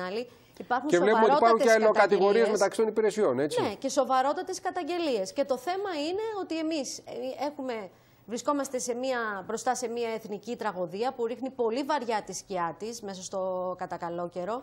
άλλη. Υπάρχουν και βλέπουμε ότι υπάρχουν και αλληλοκατηγορίε μεταξύ των υπηρεσιών, έτσι. Ναι, και σοβαρότατες καταγγελίες. Και το θέμα είναι ότι εμείς ε, έχουμε Βρισκόμαστε σε μια, μπροστά σε μια εθνική τραγωδία που ρίχνει πολύ βαριά τη σκιά της μέσα στο κατακαλό καιρό.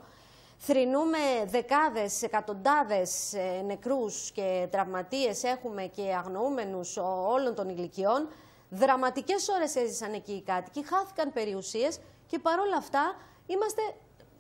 Θρυνούμε δεκάδες, εκατοντάδες ε, νεκρούς και τραυματίες έχουμε και αγνοούμενους όλων των ηλικιών. Δραματικές ώρες έζησαν εκεί οι κάτοικοι, χάθηκαν περιουσίες και παρόλα αυτά είμαστε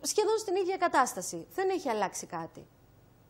σχεδόν στην ίδια κατάσταση. Δεν έχει αλλάξει κάτι.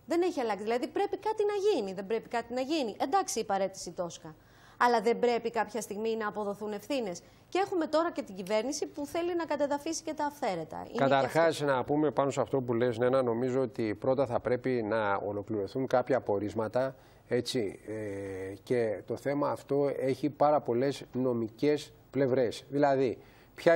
Δεν έχει αλλάξει. Δηλαδή πρέπει κάτι να γίνει. Δεν πρέπει κάτι να γίνει. Εντάξει η παρέτηση Τόσκα αλλά δεν πρέπει κάποια στιγμή να αποδοθούν ευθύνες. Και έχουμε τώρα και την κυβέρνηση που θέλει να κατεδαφίσει και τα αυθαίρετα. Καταρχάς, να πούμε πάνω σε αυτό που λες, Νένα, νομίζω ότι πρώτα θα πρέπει να ολοκληρωθούν κάποια απορίσματα. Έτσι, ε, και το θέμα αυτό έχει πάρα πολλές νομικές πλευρές. Δηλαδή, ποια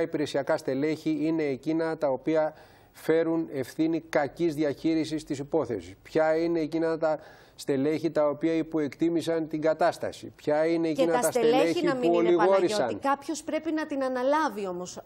υπηρεσιακά στελέχη είναι εκείνα τα οποία φέρουν ευθύνη κακής διαχείρισης της υπόθεσης; Ποια είναι εκείνα τα στελέχη τα οποία υποεκτίμησαν την κατάσταση; Ποια είναι εκείνα τα, τα στελέχη, να μην που ολιγόρησαν; Κάποιος πρέπει να την αναλάβει όμως.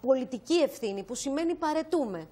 Πολιτική ευθύνη που σημαίνει παρετούμε.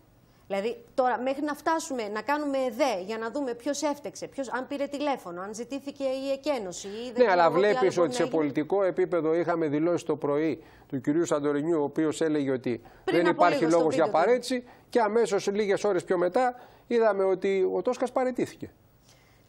Δηλαδή, τώρα μέχρι να φτάσουμε να κάνουμε ΕΔΕ για να δούμε ποιος έφτεξε, ποιος, αν πήρε τηλέφωνο, αν ζητήθηκε η εκένωση. Ή δεν ναι, αλλά βλέπεις ότι σε πολιτικό επίπεδο είχαμε δηλώσει το πρωί του κυρίου Σαντορινιού, ο οποίος έλεγε ότι δεν υπάρχει λόγος για παρέτηση, και αμέσως λίγες ώρες πιο μετά είδαμε ότι ο Τόσκας παρετήθηκε.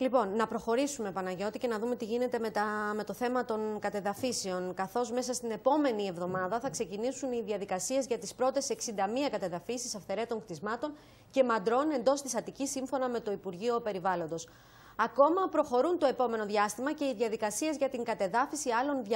Λοιπόν, να προχωρήσουμε, Παναγιώτη, και να δούμε τι γίνεται με, τα, με το θέμα των κατεδαφίσεων. Καθώς μέσα στην επόμενη εβδομάδα θα ξεκινήσουν οι διαδικασίες για τις πρώτες 61 κατεδαφίσεις αυθαιρέτων κτισμάτων και μαντρών εντός της Αττικής, σύμφωνα με το Υπουργείο Περιβάλλοντος. Ακόμα προχωρούν το επόμενο διάστημα και οι διαδικασίες για την κατεδάφιση άλλων 200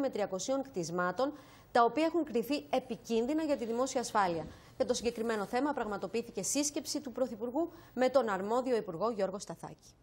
με 300 κτισμάτων, τα οποία έχουν κριθεί επικίνδυνα για τη δημόσια ασφάλεια. Για το συγκεκριμένο θέμα πραγματοποιήθηκε σύσκεψη του Πρωθυπουργού με τον αρμόδιο Υπουργό Γιώργο Σταθάκη.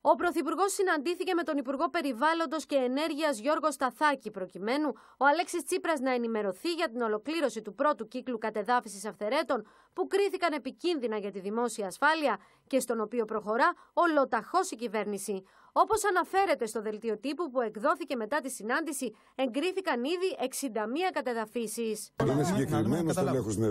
Ο Πρωθυπουργός συναντήθηκε με τον Υπουργό Περιβάλλοντος και Ενέργειας Γιώργο Σταθάκη, προκειμένου ο Αλέξης Τσίπρας να ενημερωθεί για την ολοκλήρωση του πρώτου κύκλου κατεδάφισης αυθαιρέτων που κρίθηκαν επικίνδυνα για τη δημόσια ασφάλεια και στον οποίο προχωρά ολοταχώ η κυβέρνηση. Όπως αναφέρεται στο δελτίο τύπου που εκδόθηκε μετά τη συνάντηση, εγκρίθηκαν ήδη 61 κατεδαφίσεις. Είναι συγκεκριμένος στελέχο Νέα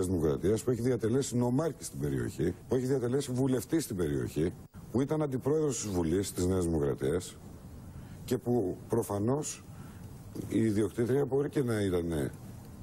Δημοκρατία που έχει διατελέσει νομάρχη στην περιοχή, που έχει διατελέσει βουλευτή στην περιοχή, που ήταν αντιπρόεδρος της Βουλής της Νέας Δημοκρατίας και που προφανώς η ιδιοκτήτρια μπορεί και να ήταν.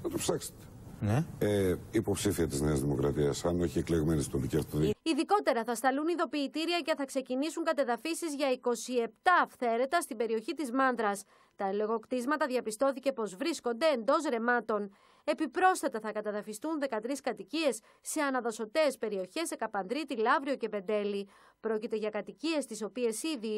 Να το ψάξετε ναι. ε, υποψήφια της Νέας Δημοκρατίας, αν όχι εκλεγμένη στην τοπική αυτοδιοίκηση. Ειδικότερα θα σταλούν ειδοποιητήρια και θα ξεκινήσουν κατεδαφίσεις για 27 αυθαίρετα στην περιοχή της Μάντρα. Τα λογοκτίσματα διαπιστώθηκε πως βρίσκονται εντός ρεμάτων. Επιπρόσθετα θα καταδαφιστούν 13 κατοικίες σε αναδασωτές περιοχές σε Καπαντρίτη, Λαύριο και Πεντέλη. Πρόκειται για κατοικίες τις οποίες ήδη οι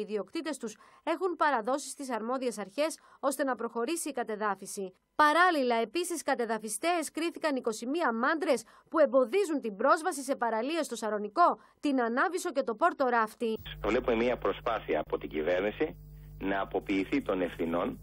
ιδιοκτήτες τους έχουν παραδώσει στις αρμόδιες αρχές ώστε να προχωρήσει η κατεδάφιση. Παράλληλα, επίσης, κατεδαφιστές κρίθηκαν 21 μάντρες που εμποδίζουν την πρόσβαση σε παραλίες στο Σαρονικό, την Ανάβησο και το Πόρτο Ράφτη. Βλέπουμε μια προσπάθεια από την κυβέρνηση να αποποιηθεί των ευθυνών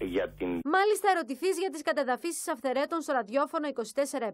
για την... Μάλιστα, ερωτηθείς για τις κατεδαφίσει αυθαιρέτων στο ραδιόφωνο 24-7,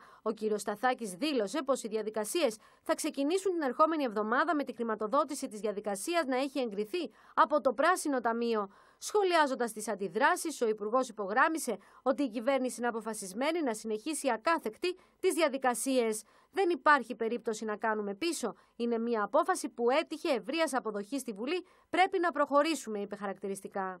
ο κύριος Σταθάκης δήλωσε πως οι διαδικασίες θα ξεκινήσουν την ερχόμενη εβδομάδα με τη χρηματοδότηση της διαδικασίας να έχει εγκριθεί από το Πράσινο Ταμείο. Σχολιάζοντας τις αντιδράσεις, ο Υπουργός υπογράμμισε ότι η κυβέρνηση είναι αποφασισμένη να συνεχίσει ακάθεκτη τις διαδικασίες. Δεν υπάρχει περίπτωση να κάνουμε πίσω. Είναι μια απόφαση που έτυχε ευρείας αποδοχής στη Βουλή. Πρέπει να προχωρήσουμε, είπε χαρακτηριστικά.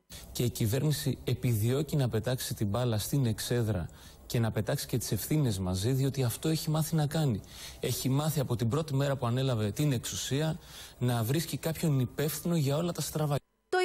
Και η κυβέρνηση επιδιώκει να πετάξει την μπάλα στην εξέδρα και να πετάξει και τις ευθύνες μαζί, διότι αυτό έχει μάθει να κάνει. Έχει μάθει από την πρώτη μέρα που ανέλαβε την εξουσία να βρίσκει κάποιον υπεύθυνο για όλα τα στραβά.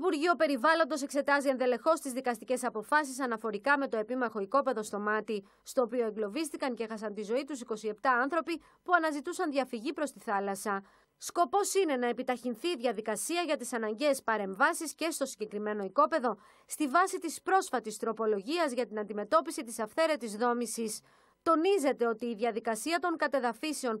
Το Υπουργείο Περιβάλλοντος εξετάζει ενδελεχώς τις δικαστικές αποφάσεις αναφορικά με το επίμαχο οικόπεδο στο μάτι, στο οποίο εγκλωβίστηκαν και έχασαν τη ζωή τους 27 άνθρωποι που αναζητούσαν διαφυγή προς τη θάλασσα. Σκοπός είναι να επιταχυνθεί η διαδικασία για τις αναγκαίες παρεμβάσεις και στο συγκεκριμένο οικόπεδο, στη βάση της πρόσφατης τροπολογίας για την αντιμετώπιση της αυθαίρετης δόμησης. Τονίζεται ότι η διαδικασία των κατεδαφίσεων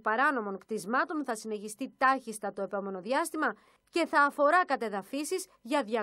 παράνομων κτισμάτων θα συνεχιστεί τάχιστα το επόμενο διάστημα και θα αφορά κατεδαφίσεις για 200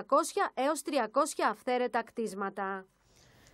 έως 300 αυθαίρετα κτίσματα.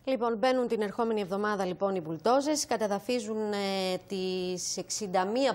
Λοιπόν, μπαίνουν την ερχόμενη εβδομάδα λοιπόν οι μπουλτόζες, κατεδαφίζουν ε, τις 61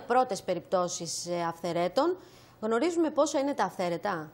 πρώτες περιπτώσεις ε, αυθαιρέτων. Γνωρίζουμε πόσο είναι τα αυθαίρετα;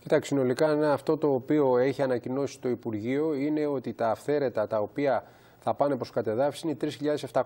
Κοιτάξτε, συνολικά αυτό το οποίο έχει ανακοινώσει το Υπουργείο είναι ότι τα αυθαίρετα τα οποία θα πάνε προς κατεδάφιση είναι 3.700.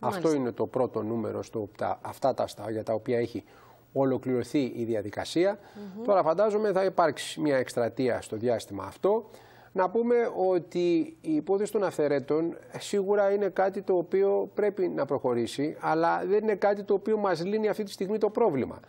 Αυτό είναι το πρώτο νούμερο στο, τα, αυτά τα για τα οποία έχει ολοκληρωθεί η διαδικασία. Τώρα φαντάζομαι θα υπάρξει μια εκστρατεία στο διάστημα αυτό. Να πούμε ότι η υπόθεση των αυθαιρέτων σίγουρα είναι κάτι το οποίο πρέπει να προχωρήσει, αλλά δεν είναι κάτι το οποίο μας λύνει αυτή τη στιγμή το πρόβλημα.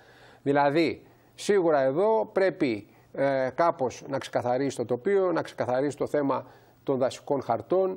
Δηλαδή, σίγουρα εδώ πρέπει ε, κάπως να ξεκαθαρίσει το τοπίο, να ξεκαθαρίσει το θέμα των δασικών χαρτών, ε,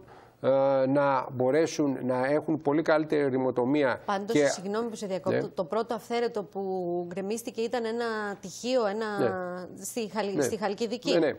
να μπορέσουν να έχουν πολύ καλύτερη ρημοτομία. Πάντως, και... συγγνώμη που σε διακόπτω, ναι. το πρώτο αυθαίρετο που γκρεμίστηκε ήταν ένα τυχείο ένα... Ναι. Στη, Χαλ... ναι. στη Χαλκιδική. Ναι, ναι.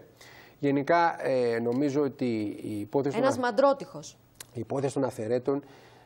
Γενικά ε, νομίζω ότι η υπόθεση... Ένας των... μαντρότυχος. Η υπόθεση των αυθαιρέτων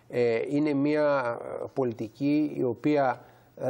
ε, είναι μια πολιτική η οποία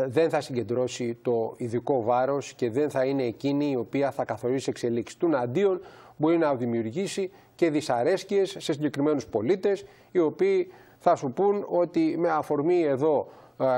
δεν θα συγκεντρώσει το ειδικό βάρος και δεν θα είναι εκείνη η οποία θα καθορίσει εξελίξεις. Του αντίον μπορεί να δημιουργήσει και δυσαρέσκειες σε συγκεκριμένους πολίτες οι οποίοι θα σου πούν ότι με αφορμή εδώ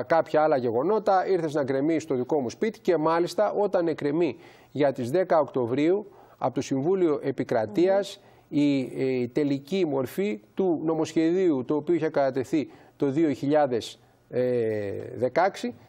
κάποια άλλα γεγονότα ήρθες να γκρεμεί στο δικό μου σπίτι και μάλιστα όταν εκκρεμεί για τις 10 Οκτωβρίου από το Συμβούλιο Επικρατείας η, η, τελική μορφή του νομοσχεδίου το οποίο είχε κατατεθεί το 2016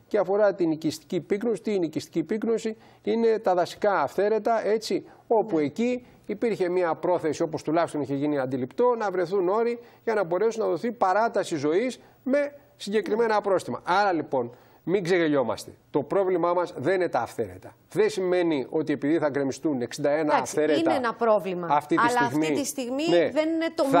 και αφορά την οικιστική πύκνωση. Τι είναι η οικιστική πύκνωση, είναι τα δασικά αυθαίρετα, έτσι, όπου ναι. εκεί υπήρχε μια πρόθεση, όπως τουλάχιστον είχε γίνει αντιληπτό, να βρεθούν όροι για να μπορέσουν να δοθεί παράταση ζωής με συγκεκριμένα ναι. πρόστιμα. Άρα λοιπόν, μην ξεγελιόμαστε. Το πρόβλημά μας δεν είναι τα αυθαίρετα. Δεν σημαίνει ότι επειδή θα γκρεμιστούν 61 Εντάξει, αυθαίρετα. Είναι ένα πρόβλημα. Αυτή τη αλλά στιγμή, αυτή τη στιγμή ναι, δεν είναι το θα,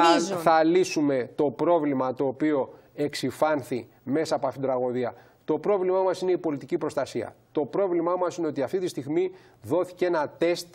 μείζον. Θα λύσουμε το πρόβλημα το οποίο εξυφάνθη μέσα από αυτήν την τραγωδία. Το πρόβλημά μας είναι η πολιτική προστασία. Το πρόβλημά μας είναι ότι αυτή τη στιγμή δόθηκε ένα τεστ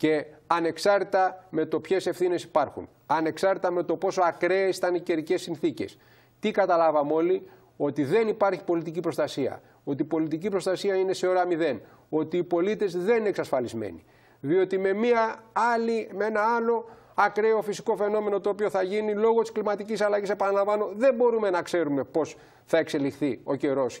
και ανεξάρτητα με το ποιες ευθύνες υπάρχουν, ανεξάρτητα με το πόσο ακραίες ήταν οι καιρικές συνθήκες. Τι καταλάβαμε όλοι, ότι δεν υπάρχει πολιτική προστασία, ότι η πολιτική προστασία είναι σε ώρα μηδέν, ότι οι πολίτες δεν είναι εξασφαλισμένοι. Διότι με, μια άλλη, με ένα άλλο ακραίο φυσικό φαινόμενο το οποίο θα γίνει λόγω της κλιματικής αλλαγής, επαναλαμβάνω, δεν μπορούμε να ξέρουμε πώς θα εξελιχθεί ο καιρός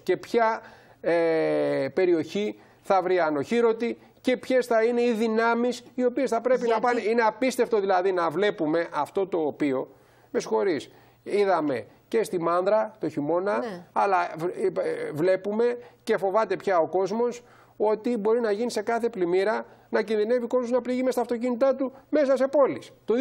και ποια ε, περιοχή θα βρει ανοχήρωτη και ποιες θα είναι οι δυνάμεις οι οποίες θα πρέπει να πάνε. Είναι απίστευτο δηλαδή να βλέπουμε αυτό το οποίο, με συγχωρείς, είδαμε και στη Μάνδρα το χειμώνα, ναι. αλλά ε, βλέπουμε και φοβάται πια ο κόσμος ότι μπορεί να γίνει σε κάθε πλημμύρα να κινδυνεύει ο κόσμος να πληγεί με στα αυτοκίνητά του μέσα σε πόλεις. Το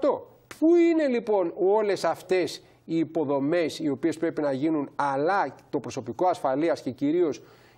2018. Πού είναι λοιπόν όλες αυτές οι υποδομές οι οποίες πρέπει να γίνουν αλλά το προσωπικό ασφαλείας και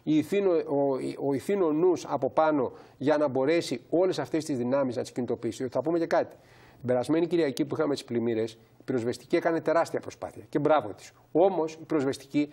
κυρίως ηθήνο, ο, ο ηθήνο νους από πάνω για να μπορέσει όλες αυτές τις δυνάμεις να τις κινητοποιήσει. Θα πούμε και κάτι. Την περασμένη Κυριακή που είχαμε τις πλημμύρες, η πυροσβεστική έκανε τεράστια προσπάθεια και μπράβο της. Όμως η πυροσβεστική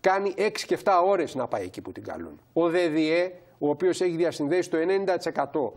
κάνει 6 και 7 ώρες να πάει εκεί που την καλούν. Ο ΔΔΕ, ο οποίος έχει διασυνδέσει το 90%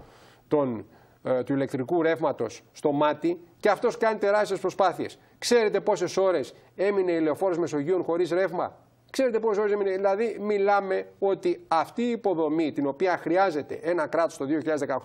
των, ε, του ηλεκτρικού ρεύματος στο μάτι και αυτός κάνει τεράστιες προσπάθειες. Ξέρετε πόσες ώρες έμεινε η λεωφόρος Μεσογείων χωρίς ρεύμα; Ξέρετε πόσες ώρες έμεινε. Δηλαδή μιλάμε ότι αυτή η υποδομή την οποία χρειάζεται ένα κράτος το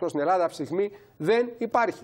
2018 στην Ελλάδα αυτή τη στιγμή δεν υπάρχει.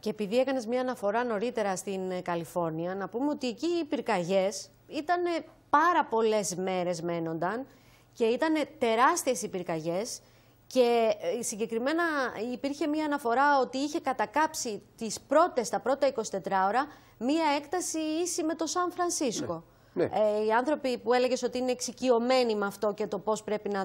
Και επειδή έκανες μια αναφορά νωρίτερα στην Καλιφόρνια, να πούμε ότι εκεί οι πυρκαγιές ήταν πάρα πολλές μέρες μένονταν και ήταν τεράστιες οι πυρκαγιές Και ε, συγκεκριμένα υπήρχε μία αναφορά ότι είχε κατακάψει τις πρώτες, τα πρώτα 24 ώρα, μία έκταση ίση με το Σαν Φρανσίσκο. Ναι. Ναι. Ε, οι άνθρωποι που έλεγες ότι είναι εξοικειωμένοι με αυτό και το πώς πρέπει να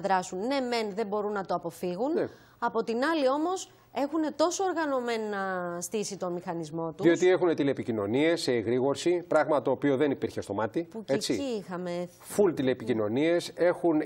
δράσουν, ναι μεν δεν μπορούν να το αποφύγουν. Ναι. Από την άλλη όμως έχουν τόσο οργανωμένα στήσει τον μηχανισμό τους. Διότι έχουν τηλεπικοινωνίες σε εγρήγορση, πράγμα το οποίο δεν υπήρχε στο μάτι. Που και έτσι. εκεί είχαμε. Φουλ τηλεπικοινωνίες.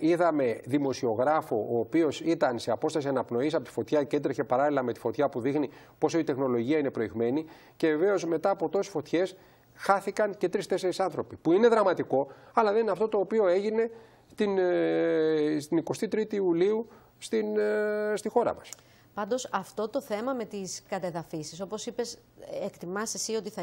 Είδαμε δημοσιογράφο, ο οποίος ήταν σε απόσταση αναπνοής από τη φωτιά και έτρεχε παράλληλα με τη φωτιά που δείχνει πόσο η τεχνολογία είναι προηγμένη. Και βεβαίως μετά από τόσες φωτιές χάθηκαν και τρει-τέσσερι άνθρωποι. Που είναι δραματικό, αλλά δεν είναι αυτό το οποίο έγινε την, ε, στην 23η Ιουλίου στην, ε, στη χώρα μας. Πάντως αυτό το θέμα με τις κατεδαφίσεις, όπως είπες, εκτιμάς εσύ ότι θα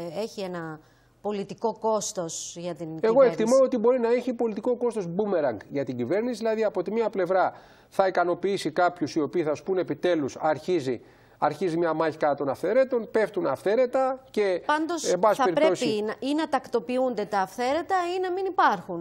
έχει ένα πολιτικό κόστος για την Εγώ κυβέρνηση; Εγώ εκτιμώ ότι μπορεί να έχει πολιτικό κόστος boomerang για την κυβέρνηση, δηλαδή από τη μία πλευρά θα ικανοποιήσει κάποιους οι οποίοι θα σου πούνε επιτέλους αρχίζει Αρχίζει μια μάχη κατά των αυθαίρετων, πέφτουν αυθαίρετα και. Πάντως θα πρέπει να, ή να τακτοποιούνται τα αυθαίρετα ή να μην υπάρχουν.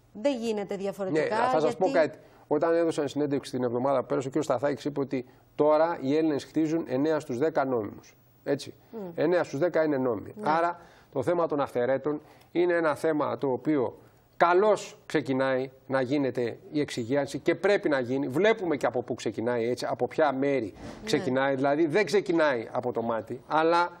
Δεν γίνεται διαφορετικά. Ναι, θα σας πω κάτι. Όταν έδωσαν συνέντευξη την εβδομάδα πέρασε, ο κ. Σταθάκης είπε ότι τώρα οι Έλληνες χτίζουν 9 στους 10 νόμιμους. Έτσι. Mm. 9 στους 10 είναι νόμιμοι. Ναι. Άρα το θέμα των αυθαιρέτων είναι ένα θέμα το οποίο καλώς ξεκινάει να γίνεται η εξυγίανση και πρέπει να γίνει. Βλέπουμε και από πού ξεκινάει, έτσι, από ποια μέρη ναι. ξεκινάει. Δηλαδή δεν ξεκινάει από το μάτι, αλλά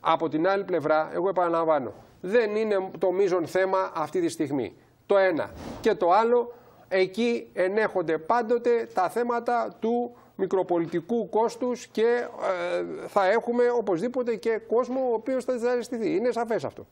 από την άλλη πλευρά, εγώ επαναλαμβάνω, δεν είναι το μείζον θέμα αυτή τη στιγμή. Το ένα. Και το άλλο, εκεί ενέχονται πάντοτε τα θέματα του μικροπολιτικού κόστους και ε, θα έχουμε οπωσδήποτε και κόσμο ο οποίος θα δυσαρεστηθεί. Είναι σαφές αυτό.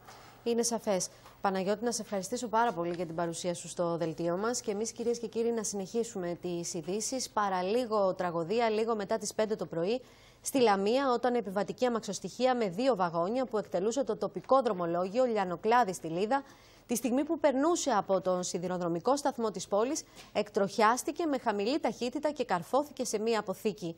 Είναι σαφές. Παναγιώτη, να σε ευχαριστήσω πάρα πολύ για την παρουσία σου στο δελτίο μας και εμείς κυρίες και κύριοι να συνεχίσουμε τις ειδήσεις. Παραλίγο τραγωδία, λίγο μετά τις 5 το πρωί, στη Λαμία, όταν επιβατική αμαξοστοιχεία με δύο βαγόνια που εκτελούσε το τοπικό δρομολόγιο Λιανοκλάδη στη Λίδα Τη στιγμή που περνούσε από τον σιδηροδρομικό σταθμό της πόλης, εκτροχιάστηκε με χαμηλή ταχύτητα και καρφώθηκε σε μία αποθήκη.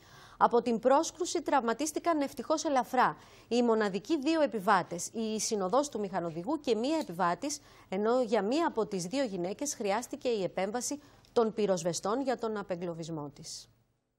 Από την πρόσκρουση τραυματίστηκαν ευτυχώς ελαφρά οι μοναδικοί δύο επιβάτες, η συνοδός του μηχανοδηγού και μία επιβάτης, ενώ για μία από τις δύο γυναίκες χρειάστηκε η επέμβαση των πυροσβεστών για τον απεγκλωβισμό της.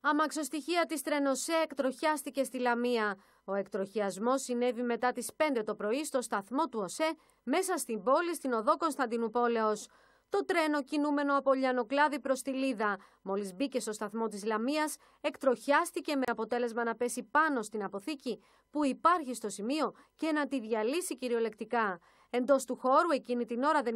Αμαξοστοιχεία της Τρενοσέ εκτροχιάστηκε στη Λαμία. Ο εκτροχιασμός συνέβη μετά τις 5 το πρωί στο σταθμό του ΟΣΕ μέσα στην πόλη στην οδό Κωνσταντινούπολεως. Το τρένο κινούμενο από Λιανοκλάδη προς τη Λίδα, μόλις μπήκε στο σταθμό της Λαμίας, εκτροχιάστηκε με αποτέλεσμα να πέσει πάνω στην αποθήκη που υπάρχει στο σημείο και να τη διαλύσει κυριολεκτικά. Εντός του χώρου εκείνη την ώρα δεν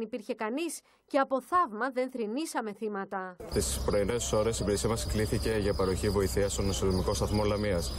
υπήρχε κανείς και από θαύμα δεν θρυνήσαμε θύματα. Τις πρωινές ώρες η υπηρεσία μας κλήθηκε για παροχή βοηθείας στο νοσοκομικό σταθμό Λαμίας.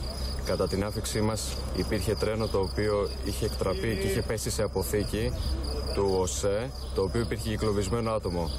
Κατά την άφηξή μας υπήρχε τρένο το οποίο είχε εκτραπεί και είχε πέσει σε αποθήκη του ΟΣΕ, το οποίο υπήρχε κυκλοβισμένο άτομο.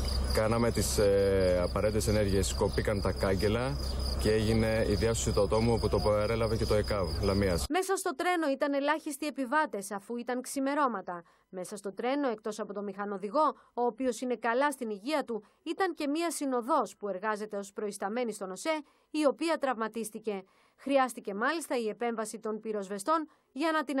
Κάναμε τις ε, απαραίτητες ενέργειες, κοπήκαν τα κάγκελα και έγινε η διάσωση του ατόμου που το παρέλαβε και το ΕΚΑΒ Λαμίας. Μέσα στο τρένο ήταν ελάχιστοι επιβάτες αφού ήταν ξημερώματα. Μέσα στο τρένο, εκτός από τον μηχανοδηγό, ο οποίος είναι καλά στην υγεία του, ήταν και μία συνοδός που εργάζεται ως προϊσταμένη στον ΟΣΕ, η οποία τραυματίστηκε. Χρειάστηκε μάλιστα η επέμβαση των πυροσβεστών για να την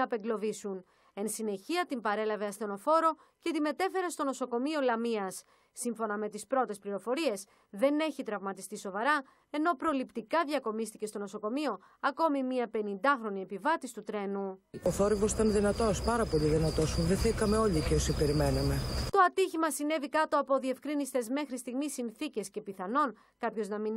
απεγκλωβίσουν. Εν συνεχεία την παρέλαβε ασθενοφόρο και τη μετέφερε στο νοσοκομείο Λαμίας. Σύμφωνα με τις πρώτες πληροφορίες, δεν έχει τραυματιστεί σοβαρά, ενώ προληπτικά διακομίστηκε στο νοσοκομείο ακόμη μία 50χρονη επιβάτης του τρένου. Ο θόρυβος ήταν δυνατός, πάρα πολύ δυνατός. Φοβηθήκαμε όλοι και όσοι περιμέναμε. Το ατύχημα συνέβη κάτω από διευκρίνηστε μέχρι στιγμής συνθήκες και πιθανόν κάποιος να μην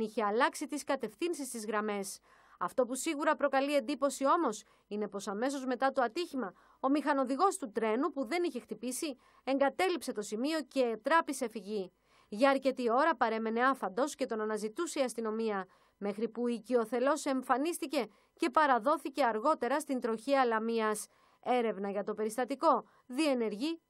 είχε αλλάξει τις κατευθύνσεις στις γραμμές. Αυτό που σίγουρα προκαλεί εντύπωση όμως είναι πως αμέσως μετά το ατύχημα ο μηχανοδηγός του τρένου που δεν είχε χτυπήσει εγκατέλειψε το σημείο και τράπησε φυγή. Για αρκετή ώρα παρέμενε άφαντος και τον αναζητούσε η αστυνομία, μέχρι που η οικειοθελώς εμφανίστηκε και παραδόθηκε αργότερα στην τροχία Λαμία. Έρευνα για το περιστατικό διενεργεί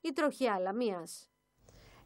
η τροχία Λαμία.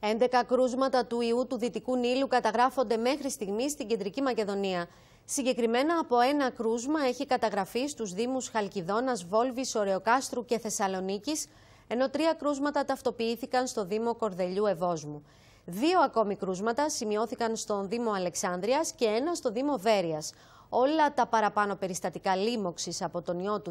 11 κρούσματα του ιού του Δυτικού Νείλου καταγράφονται μέχρι στιγμής στην Κεντρική Μακεδονία. Συγκεκριμένα από ένα κρούσμα έχει καταγραφεί στους Δήμους Χαλκιδόνας, Βόλβης, Ωρεοκάστρου και Θεσσαλονίκης, ενώ τρία κρούσματα ταυτοποιήθηκαν στο Δήμο Κορδελιού Ευόσμου. Δύο ακόμη κρούσματα σημειώθηκαν στον Δήμο Αλεξάνδρειας και ένα στο Δήμο Βέρειας. Όλα τα παραπάνω περιστατικά λίμωξης από τον ιό του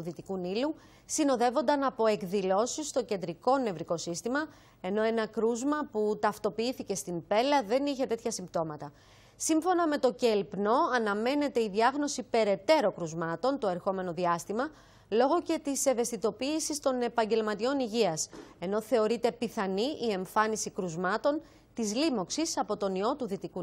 Δυτικού Νείλου συνοδεύονταν από εκδηλώσεις στο κεντρικό νευρικό σύστημα, ενώ ένα κρούσμα που ταυτοποιήθηκε στην Πέλα δεν είχε τέτοια συμπτώματα. Σύμφωνα με το ΚΕΛΠΝΟ, αναμένεται η διάγνωση περαιτέρω κρουσμάτων το ερχόμενο διάστημα, λόγω και της ευαισθητοποίησης των επαγγελματιών υγείας, ενώ θεωρείται πιθανή η εμφάνιση κρουσμάτων της λίμωξης από τον ιό του Δυτικού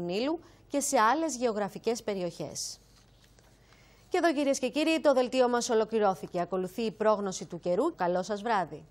Νείλου και σε άλλες γεωγραφικές περιοχές. Και εδώ κυρίες και κύριοι το δελτίο μας ολοκληρώθηκε. Ακολουθεί η πρόγνωση του καιρού. Καλό σας βράδυ.